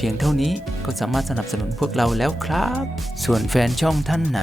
พียงเท่านี้ก็สามารถสนับสนุนพวกเราแล้วครับ ส่วนแฟนช่องท่านไหน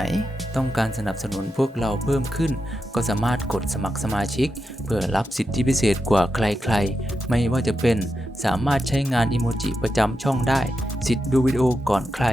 ต้องการสนับสนุนพวกเราเพิ่มขึ้น ก็สามารถกดสมัครสมาชิก เพื่อรับสิทธิพิเศษกว่าใครๆ ไม่ว่าจะเป็นสามารถใช้งานอิโมจิประจำช่องได้ สิทธิ์ดูวิดีโอก่อนใคร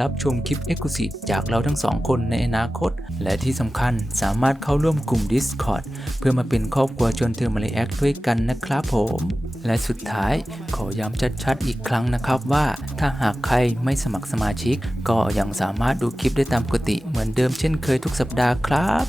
รับชมคลิป e x c l u s i v e จากเราทั้งสองคนในอนาคต และที่สำคัญสามารถเข้าร่วมกลุ่ม Discord เพื่อมาเป็นครอบครัวชวนเธอมาเลแอคด้วยกันนะครับผม และสุดท้ายขอย้ำชัดๆอีกครั้งนะครับว่าถ้าหากใครไม่สมัครสมาชิก ก็ยังสามารถดูคลิปได้ตามปกติเหมือนเดิมเช่นเคยทุกสัปดาห์ครับ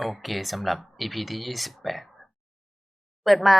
โอเคสำหรับ EP ที่ 28 เปิดมา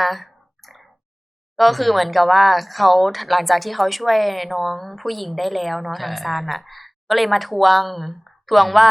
ก็คือเหมือนกับว่าเขาหลังจากที่เขาช่วยน้องผู้หญิงได้แล้วเนาะใช่ทางซานอะ ก็เลยมาทวงทวงว่า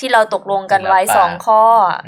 ที่เราตกลงกันไว้ศิลปะสองข้อ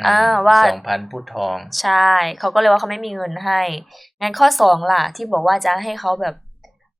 อ่าว่าสองพันพูดทอง ใช่ เขาก็เลยว่าเขาไม่มีเงินให้ งั้นข้อสองล่ะ ที่บอกว่าจะให้เขาแบบ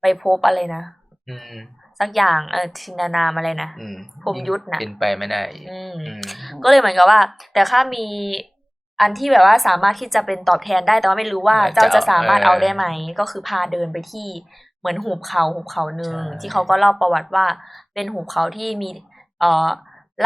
ไปพบอะไรนะอืมสักอย่างเออทินานามอะไรนะอืมพรหมยุทธน่ะเป็นไปไม่ได้อืมอืมก็เลยเหมือนกับว่า แต่ข้ามีอันที่แบบว่าสามารถที่จะเป็นตอบแทนได้แต่ว่าไม่รู้ว่าว่าจะเจ้าจะสามารถเออเอาได้ไหม ก็คือพาเดินไปที่เหมือนหุบเขาหุบเขาหนึ่งใช่ที่เขาก็เล่าประวัติว่าเป็นหุบเขาที่มี เอ่อ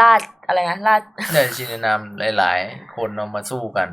ลาดอะไรนะลาดได้ชินนามหลาย ๆ คนเอามาสู้กัน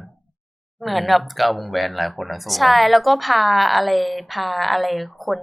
เหมือนแบบก้าววงแหวนหลายคนมาสู้กันใช่แล้วก็พาอะไรพาอะไรคน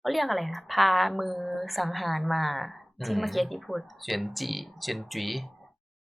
เขาเรียกอะไรนะพามือสังหารมาที่เมื่อกี้ที่พูดเฉียนจีเฉียนจี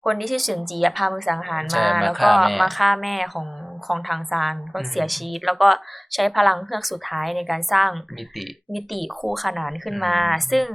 คนที่ชื่อเฉินจีอะพามือสังหารใช่มามา แล้วก็ฆ่าแม่มาฆ่าแม่ของของทางซานก็อืมเสียชีวิต แล้วก็ใช้พลังเฮือกสุดท้ายในการสร้างมิติมิติคู่ขนานขึ้นมาอืมซึ่ง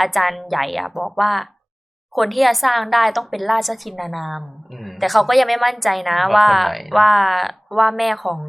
อาจารย์ใหญ่อะบอกว่า คนที่จะสร้างได้ต้องเป็นราชทินานามอืมแต่เขาก็ยังไม่มั่นใจนะว่าว่าคนไหนนะว่าว่าแม่ของ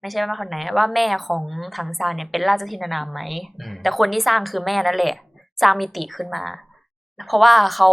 ไม่ใช่ว่าคนไหน ว่าแม่ของถังซานเนี่ยเป็นราชทินานามไหมอืมแต่คนที่สร้างคือแม่นั่นแหละ สร้างมิติขึ้นมา เพราะว่าเขา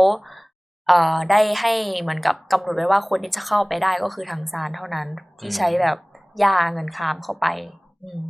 เอ่อได้ให้เหมือนกับกำหนดไว้ว่าคนที่จะเข้าไปได้ก็คือทางซานเท่านั้น ที่ใช้แบบย่าเงินคามเข้าไป อืม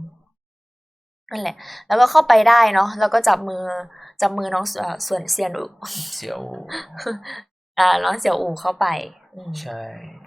นั่นแหละ แล้วก็เข้าไปได้เนาะแล้วก็จับมือ จับมือน้องเอ่อส่วนเซียนอุเสียวอ่าน้องเสี่ยวอูเข้าไปอืมใช่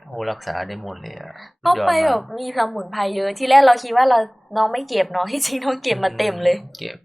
โอ้รักษาได้หมดเลยอะเข้าไปยอดมแบบมีสมุนไพรเยอะที่แรกเราคิดว่าเราน้องไม่เก็บเนาะที่จริงน้องเก็บมาเต็มเลย เก็บ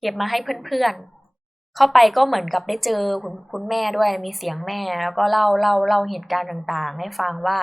เก็บมาให้เพื่อนๆเข้าไปก็เหมือนกับได้เจอคุณคุณแม่ด้วยมีเสียงแม่แล้วก็เล่าเล่าเล่าเหตุการณ์ต่างๆ ให้ฟังว่า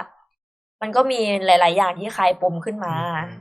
มันก็มีหลาย ๆ อย่างที่คลายปมขึ้นมา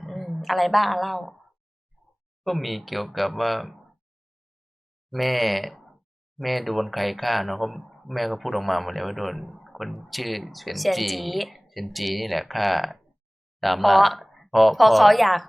อืม อะไรบ้างอะเล่า ก็มีเกี่ยวกับว่า แม่ แม่โดนใครฆ่าเนาะก็แม่ก็พูดออกมาหมดเลยว่าโดนคนชื่อเฉียนเฉียนจี จีเฉียนจีนี่แหละฆ่า ตามเพราะล่าเพราะเพราะเขาอยาก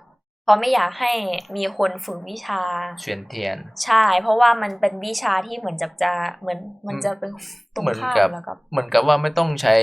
เพราะไม่อยากให้มีคนฝึกวิชา เฉียนเทียน ใช่ เพราะว่ามันเป็นวิชาที่เหมือนจะจะเหมือนมันจะเป็นตรงเหมือนข้ามกับ แล้วกับ เหมือนกับว่าไม่ต้องใช้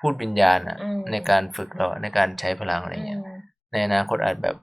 พูดวิญญาณอะอืม ในการฝึกเราในการใช้พลังอะไรอืเงี้ย มในอนาคตอาจแบบ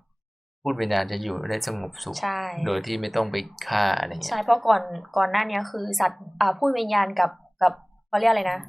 พูดวิญญาณจะอยู่ได้สงบสุขใช่โดยที่ไม่ต้องไปฆ่าอะไรเงี้ใช่ยเพราะก่อนก่อนหน้าเนี้ยคือสัตว์อ่าพูดวิญญาณกับกับเขาเรียกอะไรนะ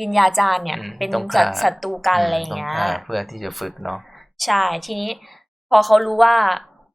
วิญญาจารย์เนี่ยอืมเป็นต้องจัฆ่าดศัตรูกันอะไรอย่างต้เงี้ยฆ่าเพื่อที่จะฝึกเนาะ ใช่ ทีนี้พอเขารู้ว่า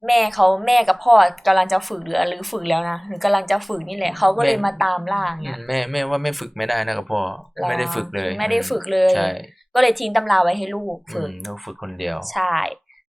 แม่เขาแม่กับพ่อกำลังจะฝึกหรือหรือฝึกแล้วนะหรือกำลังจะฝึกนี่แหละเขาก็เลยแม่มาตามล่าอย่างอืเงี้มยแม่แม่ว่าไม่ฝึกไม่ได้นะกับพ่อหรอไม่ได้ฝึกเลย ไม่ได้ฝึกเลยใช่ก็เลยทิ้งตำราไว้ให้ลูกอืฝึกมต้องฝึกคนเดียว ใช่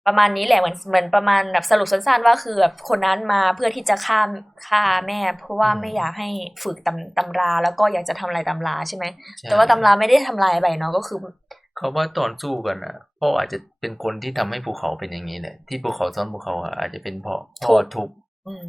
ประมาณนี้แหละเหมือนเหมือนประมาณแบบสรุปสั้นๆว่าคือแบบคนนั้นมาเพื่อที่จะฆ่าฆ่าแม่ เพราะว่าอืมไม่อยากให้ฝึกตำตำรา แล้วก็อยากจะทำลายตำราใช่ไหมใช่แต่ว่าตำราไม่ได้ทำลายไปเนาะก็คือเขาว่าตอนสู้กันอะพ่ออาจจะเป็นคนที่ทำให้ภูเขาเป็นอย่างนี้แหละที่ภูเขาซ้อนภูเขาอะอาจจะเป็นพ่อพ่อทุบอืม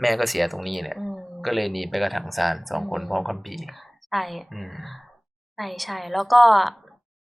แม่ก็เสียตรงนี้แหละอืมก็เลยหนีไปกระถังซานสองคนอืมพร้อมคัมภีร์ใช่อืมใช่ใช่แล้วก็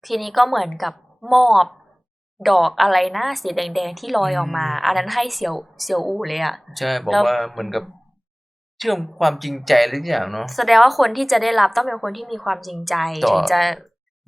ทีนี้ก็เหมือนกับมอบ ดอกอะไรนะสีแดงๆที่ลอยออกมา อันนั้นให้เสี่ยวเสี่ยวอู้เลยอะใช่บอกแล้วว่าเหมือนกับเชื่อมความจริงใจหรืออย่างเนาะแสดงว่าคนที่จะได้รับต้องเป็นคนที่มีความจริงใจต่อถึงจะ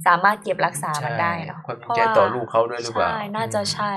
สามารถเก็บรักษามันได้เนาะความจริเพงราะใจว่าต่อลูกเขาด้วยหรือเปล่าใช่น่าจะอืมใช่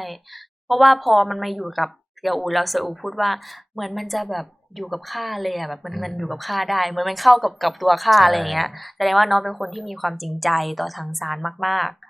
เพราะว่าพอมันมาอยู่กับเซียวอูแล้วเซียวอูพูดว่าเหมือนมันจะแบบอยู่กับข้าเลยอะแบบมันอืมมันอยู่กับข้าได้เหมือนมันเข้ากับกับตัวข้าใช่อะไรอย่างเงี้ยแสดงว่าน้องเป็นคนที่มีความจริงใจต่อทางซานมากๆ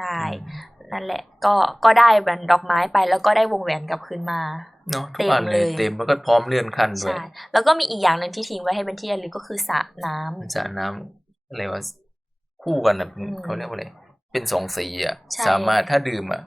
ใช่อืมนั่นแหละ ก็ก็ได้แบรนด์ดอกไม้ไปแล้วก็ได้วงแหวนกลับคืนมาเนาะทุเต็กมอันเลยเลยเต็มแล้วก็พร้อมเลื่อนขั้นด้วยใช่แล้วก็มีอีกอย่างหนึ่งที่ทิ้งไว้ให้เป็นที่ระลึกก็คือสระน้ำสระน้ำอะไรวะคู่กันอะเป็นอืมเขาเรียกว่าอะไรเป็นสองสีอะใช่สามารถถ้าดื่มอะ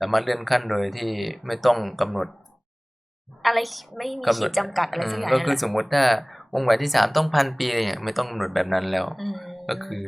สามารถเลื่อนขั้นโดยที่ไม่ต้องกำหนด อะไรไม่มีกำหนขีดดจำกัดอะไรสักอย่างก็นั่นคือแหละสมมุติถ้าวงแหวนที่สามต้องพันปีอะไรเงี้ยไม่ต้องกำหนดแบบนั้นแล้วอืมก็คือ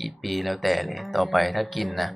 กี่ปีแล้วแต่เลย ต่อไปถ้ากินนะ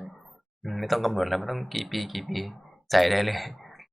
อืมไม่ต้องกำหนดแล้วไม่ต้องกี่ปีกี่ปีใส่ได้เลย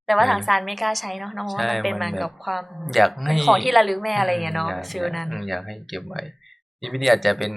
แต่ว่าเออทางซานไม่กล้าใช้เนาะน้องว่าใช่มันเป็นมันเหมือนแบบกับความอยากให้เป็นของที่ระลึกแม่อะไรอย่างเงี้ยเนาะอยกฟิลนั้นอืมอยากให้เก็บไว้นี่วิธีอาจจะเป็น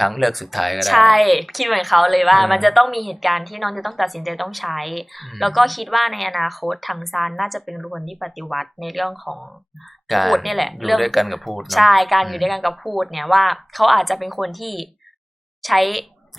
ทางเลือกสุดท้ายก็ได้ใช่คิดเหมือนเขาเลยว่าอืมมันจะต้องมีเหตุการณ์ที่น้องจะต้องตัดสินใจต้องใช้อืมแล้วก็คิดว่าในอนาคตทางซานน่าจะเป็นคนที่ปฏิวัติในเรื่องของการพูดนี่แหละอยู่เรื่องด้วยกันกับพูดเนอะใช่การอยู่อืมด้วยกันกับพูดเนี่ยว่าเขาอาจจะเป็นคนที่ ใช้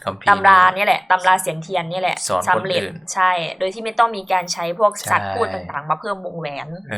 คัมภีร์ตำราเนี่ยแหละตำราเสียนเทียนเนี่ยแหละสอนคนสำเร็จอื่นใช่ โดยที่ไม่ต้องมีการใช้พวกสัตว์ใช่พูดต่างๆ มาเพิ่มวงแหวนเออ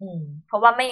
อืมเพราะว่าไม่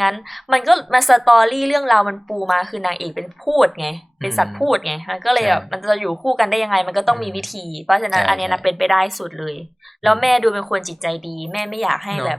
งั้น มันก็มาสตอรี่เรื่องราวมันปูมาคือนางเอกเป็นพูดไง เป็นสัตว์พูดไงมันก็เลยแบบใช่มันจะอยู่คู่กันได้ยังไง มันก็ต้องมีอืมวิธี เพราะฉะนั้นใช่อันเนี้ยนะใช่เป็นไปได้สุดเลย แล้วอืมแม่ดูเป็นคนจิตใจดี แม่ไม่อยากให้เนอะแบบ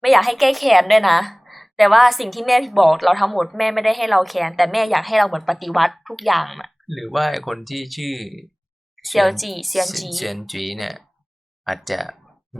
ไม่อยากให้แก้แค้นด้วยนะแต่ว่าสิ่งที่แม่บอกเราทั้งหมดแม่ไม่ได้ให้เราแค้นแต่แม่อยากให้เราเหมือนปฏิวัติทุกอย่างอะ หรือว่าไอ้คนที่ชื่อเซียวจีเซียนจีเซียนจีเนี่ย อาจจะ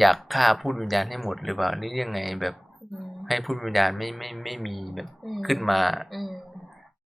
อยากฆ่าพูดวิญญาณให้หมดหรือเปล่านี่ยังไงแบบอืมให้พูดวิญญาณไม่ไม่ไม่มีแบบอืขึ้นมาอืม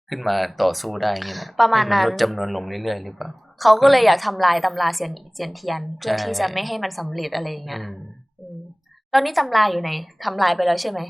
ขึ้นมาต่อสู้ได้เงี้ยนะประมาณนั้นให้ลดจำนวนลงเรื่อยๆหรือเปล่าเขาก็เลยอยากทำลายตำราเซียนเซียนเทียนเพื่อใช่ที่จะไม่ให้มันสำเร็จอะไรอย่างเงี้ยอืมอืมตอนนี้ตำราอยู่ไหนทำลายไปแล้วใช่ไหม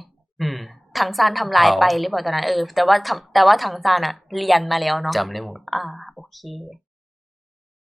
อืม ถังซานทำลายเผาไปหรือเปล่าตอนนั้นเออแต่ว่าทำแต่ว่าถังซานอะเรียนมาแล้วเนาะจำได้หมด อ่า โอเค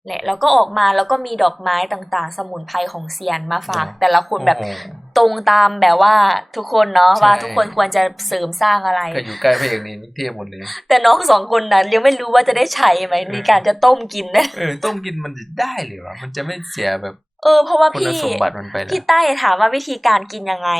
แหละแล้วก็ออกมาแล้วก็มีดอกไม้ต่างๆ สมุนไพรของเซียนมาฝากเนอะแต่ละคนแบบโอ้โหตรงตามแบบว่าทุกคนเนาะใช่ว่าทุกคนควรจะเสริมสร้างอะไรก็อยู่ใกล้พระเอกนี่นี่เทียบหมดเลยแต่น้องสองคนนั้นยังไม่รู้ว่าจะได้ใช้ไหมเออมีการจะต้มกินนะเออต้มกินมันจะได้หรือวะมันจะไม่เสียแบบ เออ เพราะว่าคุณพี่สมบัติมันไปเหรอพี่ใต้ถามว่าวิธีการกินยังไง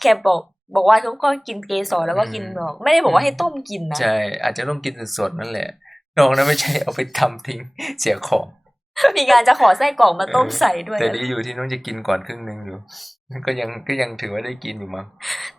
แค่บอก บอกว่าทุกคนกินเกสรแล้วก็กินอืมดอก ไม่ได้บอกว่าอืมให้ต้มกินนะใช่อาจจะต้องกินสดๆนั่นแหละน้องนะไม่ใช่เอาไปทำทิ้งเสียของ มีการจะขอไส้กรอกมาต้มเออใส่ด้วยแต่นะดีอยู่ที่น้องจะกินก่อนครึ่งหนึงอยู่ก็ยังก็ยังถือว่าได้กินอยู่มั้ง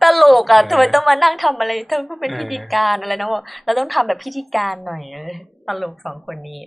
ตลกอะเออทำไมต้องมานั่งทำอะไรทำไมต้องเป็นเออพิธีการอะไรนะบอกเราต้องทำแบบพิธีการหน่อยเออตลกสองคนนี้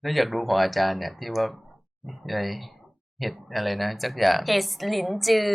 แล้วอยากดูของอาจารย์เนี่ยที่ว่าอะไรเห็ดอะไรนะสักอย่างเฮสลินจือ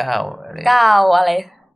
ก้าวอะไรก้าวอะไร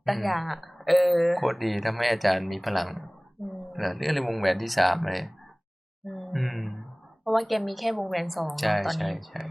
สักอืมอย่างอะเออโคตรดีทำให้อาจารย์มีพลังอืมเออเรื่องอะไรวงแหวนที่สามเลยอืมอืม เพราะว่าเกมมีแค่วงแหวนสองใช่ตอนใช่นี้ใช่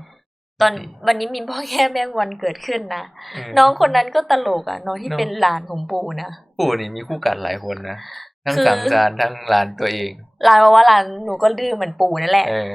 ตอนดีวันนี้มีพ่อแค่แม่งวันเกิดขึ้นนะเออน้องคนนั้นก็ตลกอะ น้องที่เนอะเป็นหลานของปู่นะปู่นี่มีคู่กัดหลายคนนะทั้งคือสังสารทั้งหลานตัวเองหลานบอกว่าหลานหนูก็ดื้อเหมือนปู่นั่นแหละเออ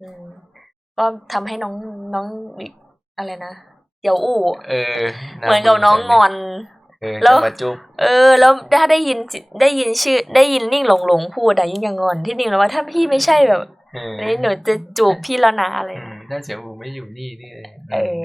อืม ก็ทำให้น้องน้องอะไรนะเดี๋ยวอู่เออเหมือนกับน้องงอนเออแล้วจะมาจุ๊บเออ แล้วถ้าได้ยินจิได้ยินชื่อ ได้ยินนิ่งหลงหลงพูดอะยิ่งยังงอนที่นิ่งแล้วว่าถ้าพี่ไม่ใช่แบบเอออันนี้หนูจะจูบพี่แล้วนะอะไรอืมถ้าเสียอูไม่อยู่นี่นี่เออ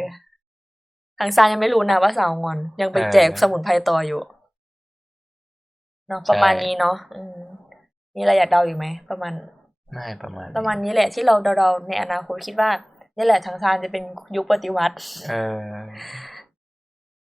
ทางซานยังไม่รู้นะว่าสาวงอน ยังไปแจกสมุนไพรต่ออยู่เนาะประมาณนี้เนาะอืมมีอะไรอยากเดาอยู่ไหมประมาณ ไม่ประมาณ ประมาณนี้แหละที่เราเดาๆในอนาคตคิดว่านี่แหละทางซานจะเป็นยุคปฏิวัติเออ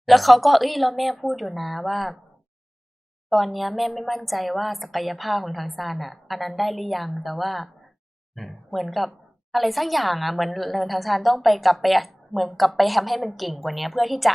แล้วเขาก็เอ้ยแล้วแม่พูดอยู่นะว่า ตอนเนี้ยแม่ไม่มั่นใจว่าศักยภาพของทางซานอะอันนั้นได้หรือยังแต่ว่าอืมเหมือนกับอะไรสักอย่างอะเหมือนทางซานต้องไปกลับไปอะเหมือนกลับไปทำให้มันเก่งกว่านี้เพื่อที่จะ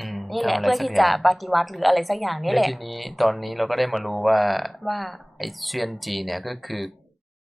อืมนี่แหละทำไรเพื่อที่สักจะย่างปฏิวัติหรืออะไรสักอย่างนี่แหแล้วละทีนี้ตอนนี้เราก็ได้มารู้ว่าว่าไอ้เซียนจีเนี่ยก็คือ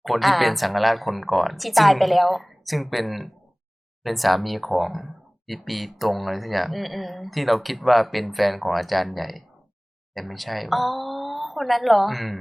คนที่อ่าเป็นสังฆราชคนก่อนที่ตายไปแล้ว ซึ่งเป็นเป็นสามีของปีปีตรงอะไรสักอย่างอืมอืมที่เราคิดว่าเป็นแฟนของอาจารย์ใหญ่ แต่ไม่ใช่อ๋อวะคนนั้นเหรอ อืม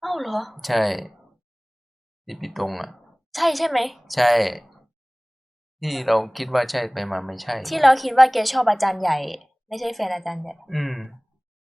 เอ้าเหรอ ใช่ปีปีตรงอะ ใช่ใช่ไหมใช่ ที่เราคิดว่าใช่ไปมาไม่ใช่ ที่เราคิดว่าแกชอบอาจารย์ใหญ่ ไม่ใช่แฟนอาจารย์ใหญ่ อืม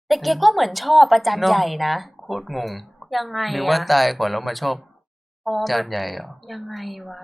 แต่แกก็เหมือนชอบอาจารย์เนอะใหญ่นะโคตรงง ยังไงหรือว่าอะตายก่อนแล้วมาชอบอ๋ออาจารย์ใหญ่เหรอยังไงวะ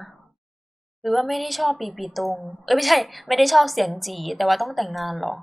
หรือว่าไม่ได้ชอบปีปีตรง เอ้ยไม่ใช่ ไม่ได้ชอบเสียนจีแต่ว่าต้องแต่งงานเหรอ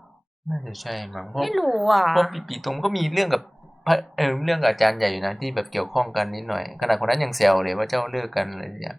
น่าจะใช่มั้งเพราะไม่รู้อะ เพราะปีปีตรงก็มีเรื่องกับพระเออเรื่องกับอาจารย์ใหญ่อยู่นะที่แบบเกี่ยวข้องกันนิดหน่อยขนาดคนนั้นยังแซวเลยว่าเจ้าเลิกกันอะไรอย่าง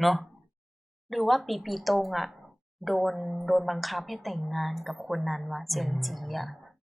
เนาะหรือว่าปีปีตรงอะ โดนโดนบังคับให้แต่งงานกับคนนั้นวะเจียนจีอะ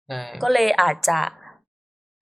ใช่ก็เลยอาจจะ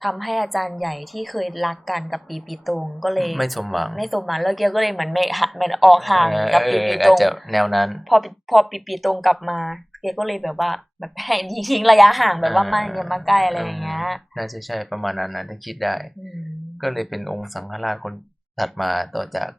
ทำให้อาจารย์ใหญ่ที่เคยรักกันกับปีปีตรงก็เลย ไม่สมหวัง ไม่สมหวังแล้วเกียวก็เลยเหมือนไม่หันมันออกห่างกับเอปีอปีอาตจรงจะแนวนั้น พอปีพอปีปีตรงกลับมาเกียวก็เลยแบบว่า แบบให้ทิ้งระยะห่างแบบว่าอ่าไม่อย่ามาใกล้อะไรอย่างเงี้ยน่าจะใช่ประมาณนั้นนะถ้าคิดได้อืมก็เลยเป็นองค์สังฆราชคนถัดมาต่อจาก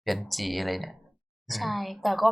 เทียนจีอะไรเนี่ย ใช่ แต่ก็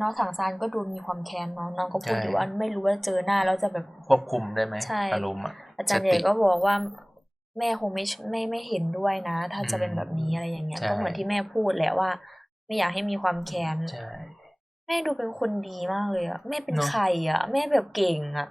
น้องถังซานก็ดูมีความแค้นเนาะน้องก็พูดใช่อยู่ว่าไม่รู้ว่าเจอหน้าแล้วจะแบบควบคุมได้ไหมใช่อารมณ์อะอาจารย์ใหญ่ก็บอกว่าแม่คงไม่ไม่ไม่เห็นด้วยนะ ถ้าจะเป็นแบบนี้อะไรอย่างเงี้ยใช่ก็เหมือนที่แม่พูดแหละว่า ไม่อยากให้มีความแค้นใช่แม่ดูเป็นคนดีมากเลยอะแม่เป็นเนอะใครอะแม่แบบเก่งอะ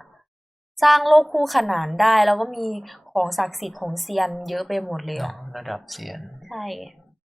สร้างโลกคู่ขนานได้ แล้วก็มีของศักดิ์สิทธิ์ของเซียนเยอะไปหมดเลยเนาะอะระดับเสียน ใช่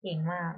เก่งมาก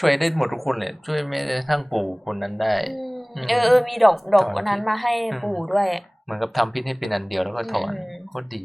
ช่วยได้หมดทุกคนเลย ช่วยแม้กระทั่งปู่คนนั้นได้อืมอืมเออเออมีดอกดอกถอนพิษนั้นมาให้อืมปู่ด้วย เหมือนกับทำพิษให้เป็นอันเดียวแล้วก็ถอนอืมโคตรดี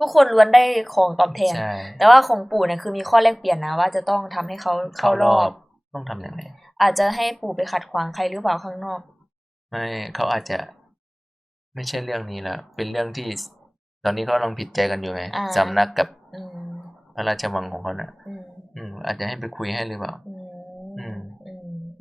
ทุกคนล้วนได้ของตอบแทนใช่แต่ว่าของปู่เนี่ยคือมีข้อแลกเปลี่ยนนะว่าจะต้องทำให้เขาเข้ารอบ ต้องทำอย่างไร อาจจะให้ปู่ไปขัดขวางใครหรือเปล่าข้างนอก ไม่เขาอาจจะ ไม่ใช่เรื่องนี้ละเป็นเรื่องที่ ตอนนี้เขากำลังผิดใจกันอยู่ไงอ่าสำนักกับอืมพระราชวังของเขาน่ะอืมอืมอาจจะให้ไปคุยให้หรือเปล่า อือืมมอืม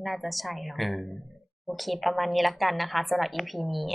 น่าจะใช่เนาะเออโอเค ประมาณนี้ละกันนะคะสำหรับ EP นี้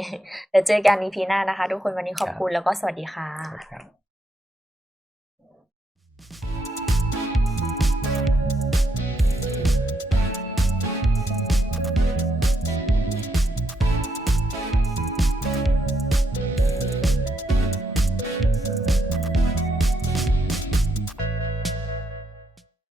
เดี๋ยวเจอกัน EP หน้านะคะ ทุกคนวันนี้ขอบคุณแล้วก็สวัสดีค่ะครับ